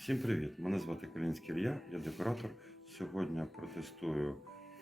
Всім привіт! Мене звати Калінський Ілля, я декоратор. Сьогодні протестую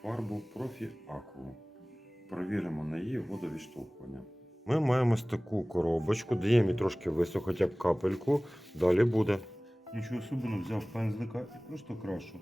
фарбу Profi Aqua. Провіримо на її водовідштовхування. Ми маємо ось таку коробочку, даємо їй трошки висоху, хоча б капельку. Далі буде. Нічого особливого, взяв пензлика і просто крашу.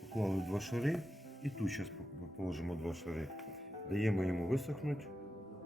Поклали два шари і тут зараз положимо два шари. Даємо йому висохнути,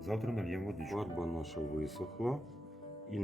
завтра нальємо водичку. Фарба наша висохла і е,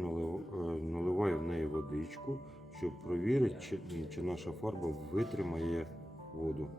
наливаю в неї водичку, щоб провірити, чи, чи наша фарба витримає воду.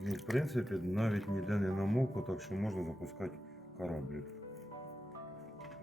Ну, в принципі, навіть ніде не намокло, так що можна запускати кораблик.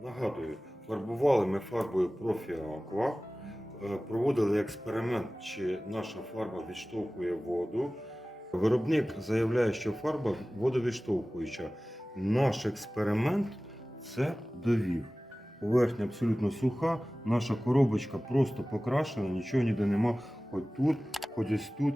Нагадую, фарбували ми фарбою Aqua, е, проводили експеримент, чи наша фарба відштовхує воду. Виробник заявляє, що фарба водовідштовхуюча. Наш експеримент це довів. Поверхня абсолютно суха, наша коробочка просто покрашена, нічого ніде нема, хоч тут, хоч ось тут.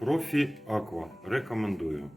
Profi Aqua. Рекомендую.